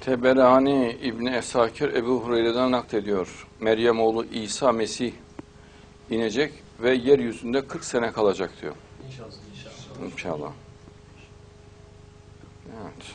Teberani İbni Esakir Ebu Hureyre'den naklediyor. Meryem oğlu İsa Mesih inecek ve yeryüzünde 40 sene kalacak diyor. İnşallah. İnşallah. İnşallah. Evet.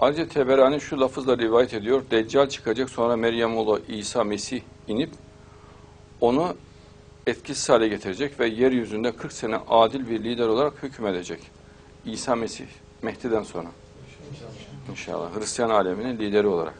Ayrıca Teberani şu lafızla rivayet ediyor. Deccal çıkacak sonra Meryem oğlu İsa Mesih inip onu etkisiz hale getirecek ve yeryüzünde 40 sene adil bir lider olarak hükmedecek. İsa Mesih Mehdi'den sonra. İnşallah. Hristiyan aleminin lideri olarak.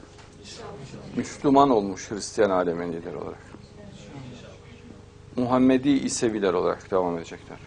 Müslüman olmuş Hristiyan aleminin lideri olarak. Muhammedi İseviler olarak devam edecekler.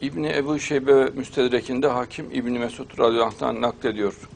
İbni Ebu Şeybe Müstedrek'inde hakim İbni Mesud radıyallahu naklediyor.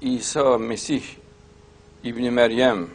İsa Mesih İbni Meryem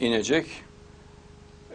inecek,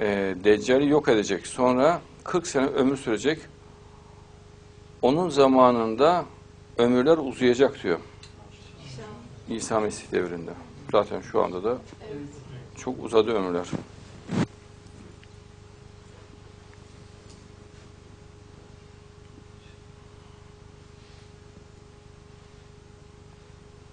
e, Deccal'i yok edecek. Sonra 40 sene ömür sürecek. Onun zamanında ömürler uzayacak diyor. İsa Mesih devrinde. Zaten şu anda da çok uzadı ömürler.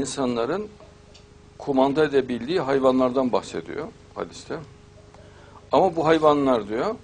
İnsanların kumanda edebildiği hayvanlardan bahsediyor hadiste. Ama bu hayvanlar diyor,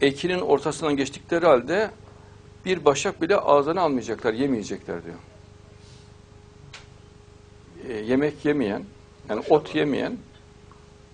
ekinin ortasından geçtikleri halde bir başak bile ağzına almayacaklar, yemeyecekler diyor. E, yemek yemeyen, yani ot yemeyen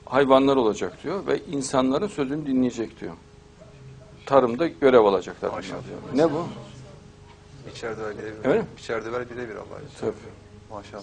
hayvanlar olacak diyor ve insanların sözünü dinleyecek diyor. Tarımda görev alacaklar diyor. Ne bu? İçeride var birebir. Öyle mi? İçeride var birebir Allah. Tabii. Maşallah.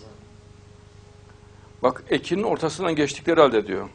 Bak ekinin ortasından geçtikleri halde diyor.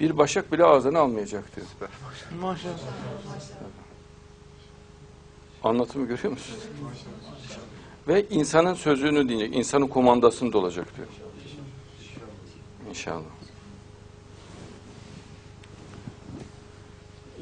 Bir başak bile ağzına almayacak diyor. Süper. Maşallah. Anlatımı görüyor musunuz? Ve insanın sözünü dinleyecek, insanın kumandasında olacak diyor. İnşallah.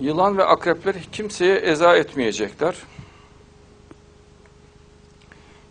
Yılan ve akrepler kimseye eza etmeyecekler.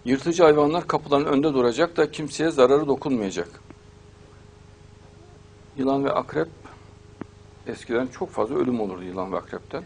Yırtıcı hayvanlar kapıların önünde duracak da kimseye zararı dokunmayacak. Yılan ve akrep eskiden çok fazla ölüm olurdu yılan ve akrepten.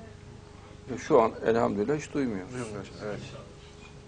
Ve şu an elhamdülillah hiç duymuyoruz. Duymuyor. Evet.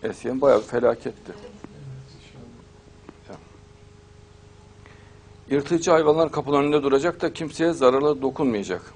Eskiden bayağı bir felaketti. Yırtıcı hayvanlar kapının önünde duracak da kimseye zararlı dokunmayacak.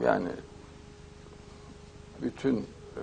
Yani bütün e,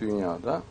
dünyada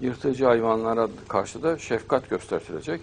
yırtıcı hayvanlara karşı da şefkat gösterilecek.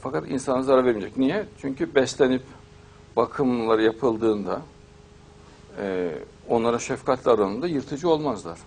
Fakat insana zarar vermeyecek. Niye? Çünkü beslenip bakımları yapıldığında e, onlara şefkatli aranında yırtıcı olmazlar.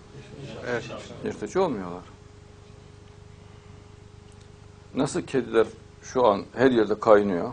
Evet. Yırtıcı olmuyorlar. Nasıl kediler şu an her yerde kaynıyor.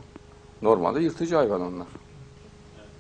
Normalde yırtıcı hayvan onlar.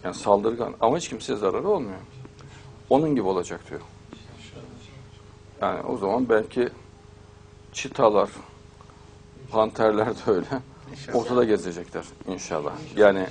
Yani saldırgan ama hiç kimseye zararı olmuyor. Onun gibi olacak diyor. Yani o zaman belki çitalar, panterler de öyle İnşallah. ortada gezecekler inşallah. Yani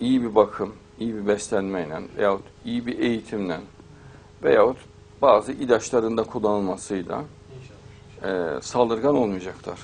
iyi bir bakım, iyi bir beslenmeyle veyahut iyi bir eğitimle veyahut bazı ilaçların da kullanılmasıyla e, saldırgan olmayacaklar.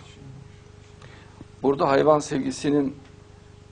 Burada hayvan sevgisinin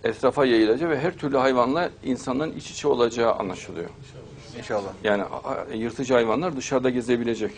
etrafa yayılacağı ve her türlü hayvanla insanların iç içe olacağı anlaşılıyor. İnşallah. Yani yırtıcı hayvanlar dışarıda gezebilecek.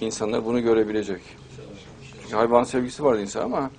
İnsanlar bunu görebilecek. Çünkü hayvan sevgisi var insan ama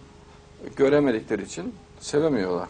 göremedikleri için sevemiyorlar.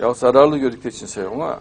Ya zararlı gördükleri için seviyor ama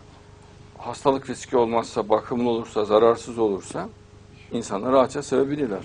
hastalık riski olmazsa, bakımlı olursa, zararsız olursa insanlar rahatça sevebilirler.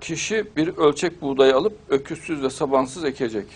Kişi bir ölçek buğdayı alıp öküzsüz ve sabansız ekecek.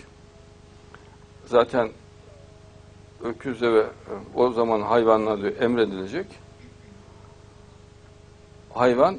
Zaten öküze ve o zaman hayvanlar diyor, emredilecek. Hayvan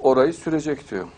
orayı sürecek diyor.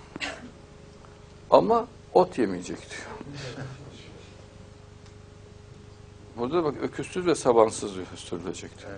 Ama ot yemeyecek diyor. Burada bak öküzsüz ve sabansız sürülecek diyor.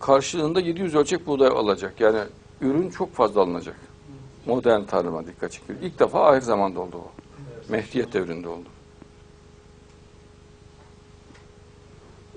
Karşılığında 700 ölçek buğday alacak. Yani ürün çok fazla alınacak. Modern tarıma dikkat çekiyor. İlk defa ahir zamanda oldu o. Mehdiyet devrinde oldu.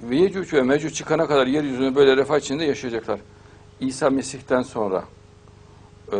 Ve Yecüc ve Mecüc çıkana kadar yeryüzünde böyle refah içinde yaşayacaklar. İsa Mesih'ten sonra e,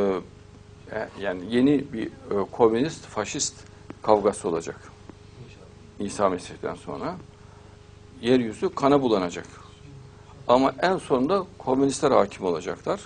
e, yani yeni bir e, komünist, faşist kavgası olacak. İsa Mesih'ten sonra yeryüzü kana bulanacak. Ama en sonunda komünistler hakim olacaklar.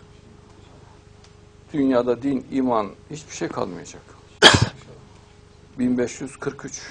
Dünyada din, iman hiçbir şey kalmayacak. 1543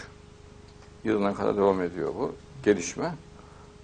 yılına kadar devam ediyor bu gelişme.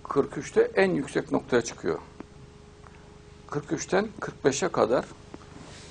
43'te en yüksek noktaya çıkıyor. 43'ten 45'e kadar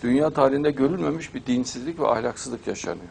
dünya tarihinde görülmemiş bir dinsizlik ve ahlaksızlık yaşanıyor.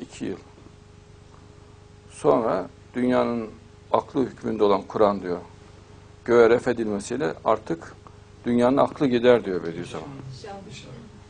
İki yıl. Sonra dünyanın aklı hükmünde olan Kur'an diyor. Göğe ref edilmesiyle artık dünyanın aklı gider diyor Bediüzzaman.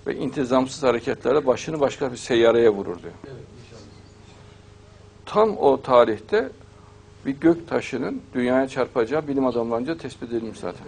Ve intizamsız hareketlerle başını başka bir seyyareye vurur diyor. Tam o tarihte bir gök taşının dünyaya çarpacağı bilim adamlarınca tespit edilmiş zaten.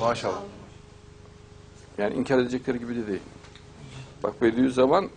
Maşallah. Yani inkar edecekleri gibi de değil. Bak Bediüzzaman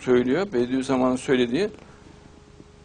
söylüyor. Bediüzzaman'ın söylediği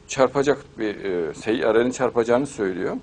çarpacak bir e, seyyarenin çarpacağını söylüyor.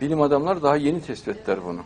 Bilim adamlar daha yeni tespit ettiler bunu.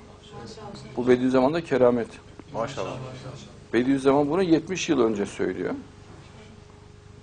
Bu Bediüzzaman'da keramet. Maşallah. Bediüzzaman bunu 70 yıl önce söylüyor.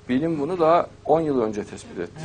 Bilim bunu daha 10 yıl önce tespit etti.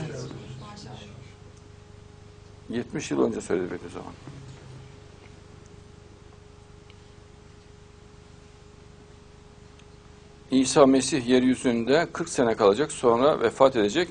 70 yıl önce söyledi Bediüzzaman. İsa Mesih yeryüzünde 40 sene kalacak sonra vefat edecek.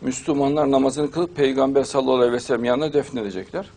Müslümanlar namazını kılıp Peygamber sallallahu aleyhi ve sellem yanına defnedecekler.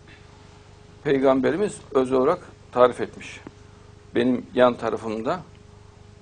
Peygamberimiz öz olarak tarif etmiş. Benim yan tarafımda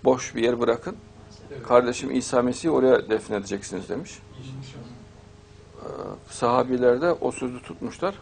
boş bir yer bırakın. Kardeşim İsa Mesih'i oraya defnedeceksiniz demiş. Ee, sahabiler de o sözü tutmuşlar.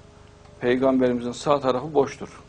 Peygamberimizin sağ tarafı boştur.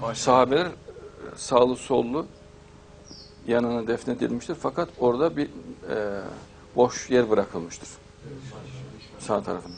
Maşallah. Sahabeler e, sağlı sollu yanına defnedilmiştir. Fakat orada bir e, boş yer bırakılmıştır. Sağ tarafında.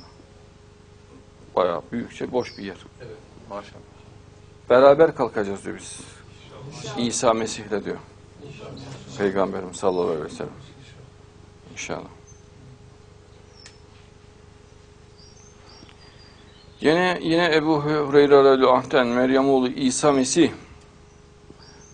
Bayağı büyükçe boş bir yer. Maşallah. Beraber kalkacağız diyor biz. İsa Mesih'le diyor. Peygamberimiz sallallahu aleyhi ve sellem. İnşallah. Yine yine Ebu Hureyre anh'ten Meryem oğlu İsa Mesih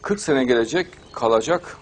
40 sene gelecek, kalacak.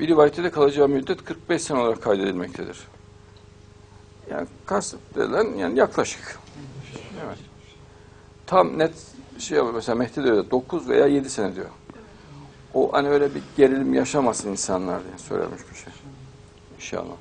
Bir rivayette de kalacağı müddet 45 sene olarak kaydedilmektedir. Yani kastedilen yani yaklaşık. Evet. Tam net şey yapıyor mesela Mehdi öyle 9 veya 7 sene diyor. O hani öyle bir gerilim yaşamasın insanlar diye söylemiş bir şey. İnşallah.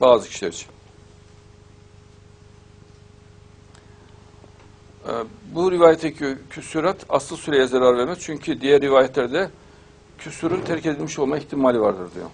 Bazı kişiler için. Ee, Bu rivayetteki küsurat asıl süreye zarar vermez. Çünkü diğer rivayetlerde küsurun terk edilmiş olma ihtimali vardır diyor.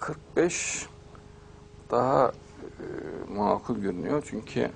45 daha e, makul görünüyor. Çünkü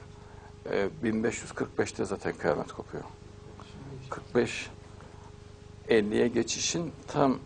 e, 1545'te zaten kıyamet kopuyor. 45 50'ye geçişin tam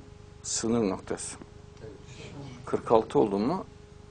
sınır noktası. 46 oldu mu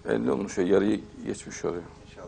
50 olmuş, yarıyı geçmiş oluyor. İnşallah.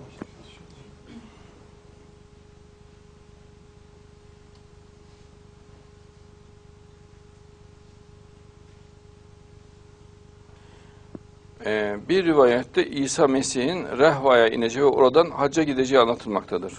Ee, bir rivayette İsa Mesih'in Rehva'ya ineceği ve oradan hacca gideceği anlatılmaktadır.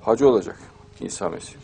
Hacı olacak İsa Mesih.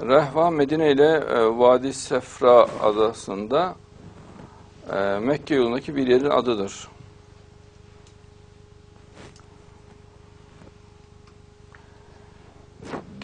Rehva Medine ile e, Vadi Sefra adasında e, Mekke yolundaki bir yerin adıdır.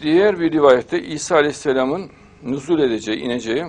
Diğer bir rivayette İsa Aleyhisselam'ın nüzul edeceği, ineceği,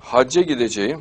hacca gideceği,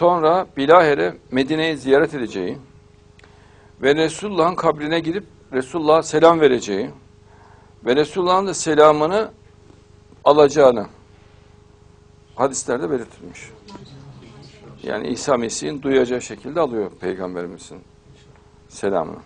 sonra bilahare Medine'yi ziyaret edeceği ve Resulullah'ın kabrine gidip Resulullah'a selam vereceği ve Resulullah'ın da selamını alacağını hadislerde belirtilmiş. Yani İsa Mesih'in duyacağı şekilde alıyor Peygamberimizin selamını.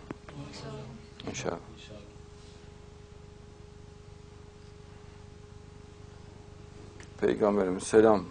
İnşallah. Peygamberimiz selam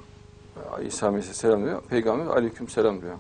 İsa Mesih selam diyor. Peygamber aleyküm selam diyor.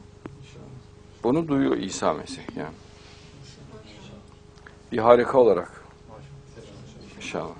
Bunu duyuyor İsa Mesih yani. Bir harika olarak İnşallah.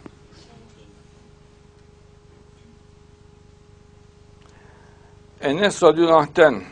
Enes radıyallahu anh'ten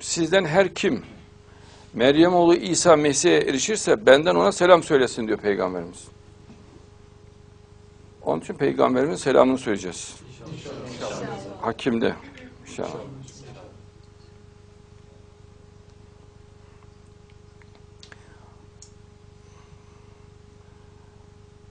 sizden her kim Meryem oğlu İsa Mesih'e erişirse benden ona selam söylesin diyor Peygamberimiz. Onun için Peygamberimizin selamını söyleyeceğiz. Hakimde. İnşallah.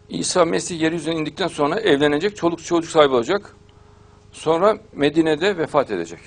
İsa Mesih yeryüzüne indikten sonra evlenecek, çoluk çocuk sahibi olacak. Sonra Medine'de vefat edecek.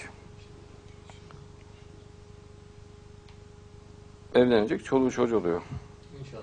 Evlenecek, çoluğu çocuğu oluyor.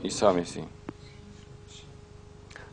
İsa Mesih'in.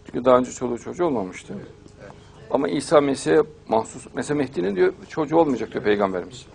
Çünkü daha önce çoluğu çocuğu olmamıştı. Ama İsa Mesih'e mahsus, mesela Mehdi'nin diyor çocuğu olmayacak diyor Peygamberimiz.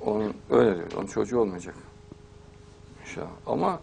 Onun öyle diyor, onun çocuğu olmayacak. İnşallah. Ama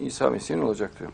İsa Mesih'in olacak diyor.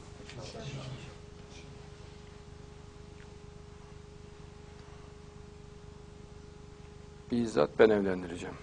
Bizzat ben evlendireceğim.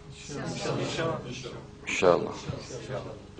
İnşallah.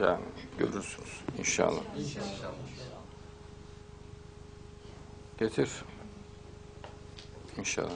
Yani görürsünüz. İnşallah. Getir. İnşallah.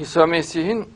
İsa Mesih'in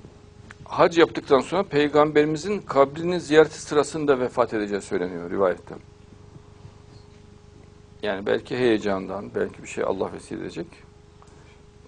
hac yaptıktan sonra peygamberimizin kabrini ziyareti sırasında vefat edeceği söyleniyor rivayette. Yani belki heyecandan, belki bir şey Allah vesile edecek.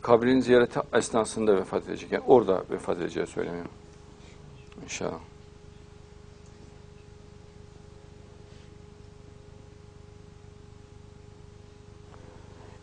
Kabrini ziyareti esnasında vefat edecek. Yani orada vefat edeceği söyleniyor. İnşallah.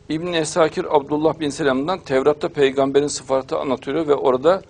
İbn Esakir Abdullah bin Selam'dan Tevrat'ta peygamberin sıfatı anlatıyor ve orada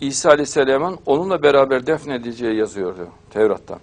İsa Aleyhisselam'ın onunla beraber defnedileceği yazıyor diyor Tevrat'ta.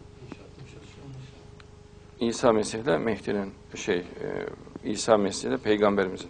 İsa Mesih ile Mehdi'nin şey e, İsa Mesih ile peygamberimizin.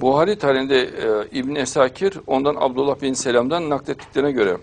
Buhari tarihinde e, İbn Esakir ondan Abdullah bin Selam'dan naklettiklerine göre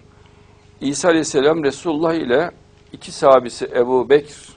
İsa Aleyhisselam Resulullah ile iki sahabesi Ebu Bekir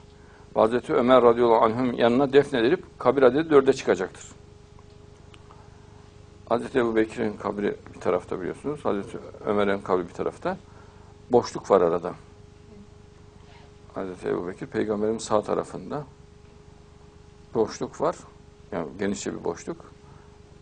Hazreti Ömer radıyallahu anh'ın yanına defnedilip kabir adedi dörde çıkacaktır. Hazreti Ebu Bekir'in kabri bir tarafta biliyorsunuz. Hazreti Ömer'in kabri bir tarafta. Boşluk var arada. Hazreti Ebu Bekir peygamberin sağ tarafında. Boşluk var. Yani genişçe bir boşluk.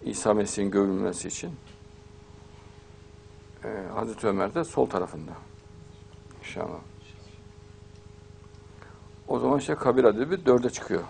İsa Mesih'in gömülmesi için. Ee, Hazreti Ömer de sol tarafında. İnşallah. O zaman işte kabir adebi dörde çıkıyor.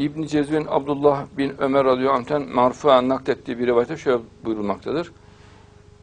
İbn Cezvin Abdullah bin Ömer radıyallahu anh'ten marfuan naklettiği bir rivayette şöyle buyurulmaktadır.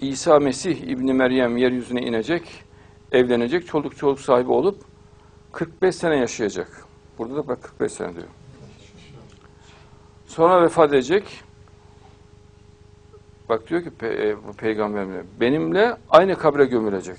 İsa Mesih İbni Meryem yeryüzüne inecek, evlenecek, çoluk çoluk sahibi olup 45 sene yaşayacak. Burada da bak 45 sene diyor. Sonra vefat edecek. Bak diyor ki pe e, peygamberimle benimle aynı kabre gömülecek.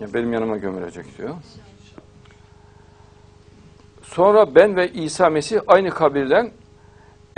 Yani benim yanıma gömülecek diyor. Sonra ben ve İsa Mesih aynı kabirden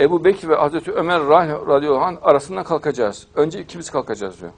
Ebu Bekir ve Hazreti Ömer radıyallahu anh arasından kalkacağız. Önce ikimiz kalkacağız diyor.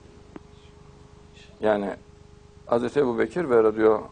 Yani Hazreti Ebu Bekir ve radıyallahu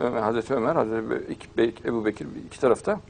Ömer, Hazreti Ömer, Hazreti Ebu Bekir iki tarafta.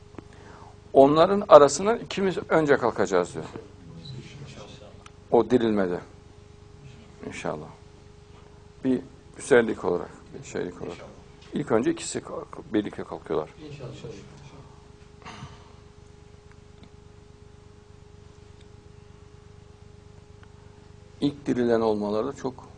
Onların arasından ikimiz önce kalkacağız diyor. O dirilmede. İnşallah. Bir güzellik olarak, bir şeylik olarak. İlk önce ikisi kalk, birlikte kalkıyorlar. İlk dirilen olmaları çok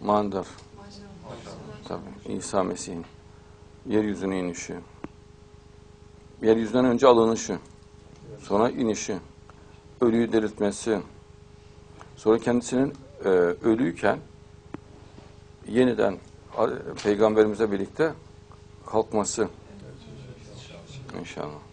mandar. Tabii İsa Mesih'in yeryüzüne inişi. Yeryüzünden önce alınışı. Sonra inişi. Ölüyü diriltmesi. Sonra kendisinin e, ölüyken yeniden peygamberimize birlikte kalkması inşallah.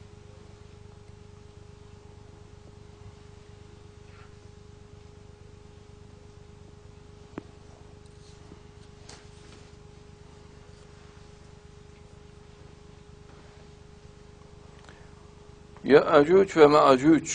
Ya'cuc ve Ma'cuc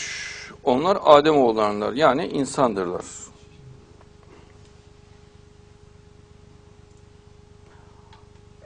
onlar Adem oğullarılar yani insandırlar.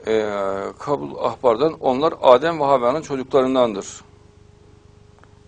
Ee, Ahbardan onlar Adem ve Havva'nın çocuklarındandır.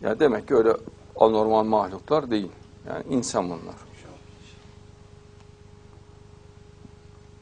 Ya demek ki öyle anormal mahluklar değil. Yani insan bunlar.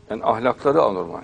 Yani ahlakları anormal.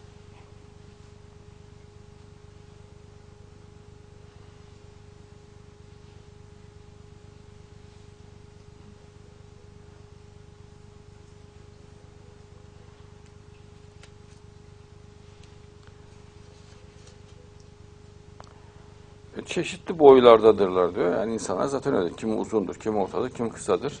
Çeşitli boylardadırlar diyor. Yani insanlar zaten öyle. Kimi uzundur, kimi ortadır, kimi kısadır.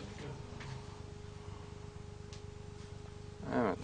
Evet.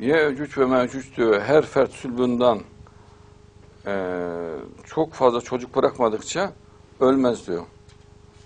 Yecüc ve Mecüc diyor. Her fert sülbünden eee, çok fazla çocuk bırakmadıkça ölmez diyor.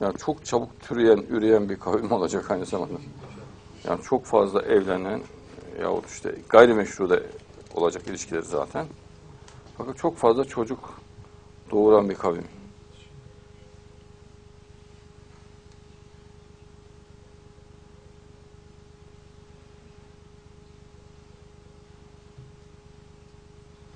Yani çok çabuk türeyen, üreyen bir kavim olacak aynı zamanda. Yani çok fazla evlenen yahut işte gayrimeşru da olacak ilişkileri zaten. Fakat çok fazla çocuk doğuran bir kavim.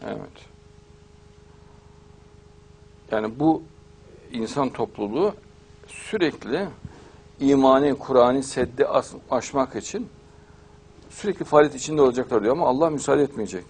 Evet. Yani bu insan topluluğu sürekli imani, Kur'an'ı seddi aşmak için sürekli faaliyet içinde olacaklar diyor ama Allah müsaade etmeyecek.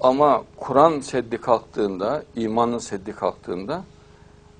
Ama Kur'an seddi kalktığında, imanın seddi kalktığında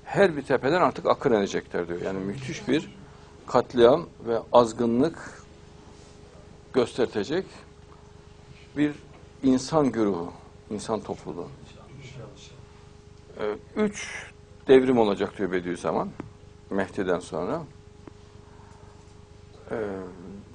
her bir tepeden artık akın edecekler diyor. Yani müthiş bir katliam ve azgınlık göstertecek bir insan güruhu, insan topluluğu. Üç devrim olacak diyor Bediüzzaman. Mehdi'den sonra. Ee,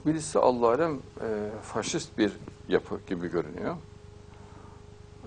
birisi Allah alem e, faşist bir yapı gibi görünüyor.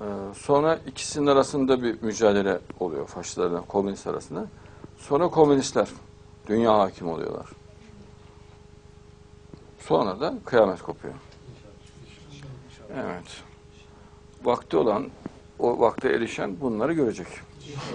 Ee, sonra ikisinin arasında bir mücadele oluyor faşistlerle komünist arasında. Sonra komünistler dünya hakim oluyorlar. Sonra da kıyamet kopuyor. Evet. Vakti olan, o vakte erişen bunları görecek.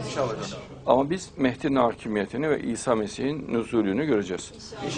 İnşallah hocam. Ama biz Mehdi'nin hakimiyetini ve İsa Mesih'in nüzulünü göreceğiz.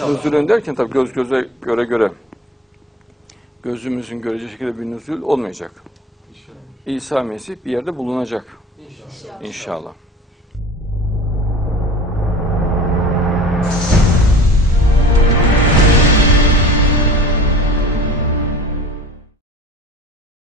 Nüzulün derken tabii göz göze göre göre gözümüzün göreceği şekilde bir nüzul olmayacak. İsa Mesih bir yerde bulunacak. İnşallah.